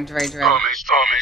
mic, Dre Dre. Stormy, Stormy,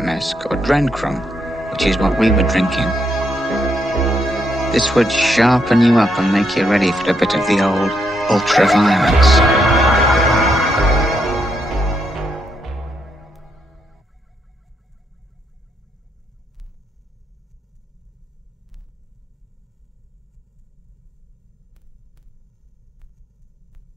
Synthemesc or Drencrom, which is what we were drinking. This would sharpen you up and make you ready for a bit of the old ultraviolence.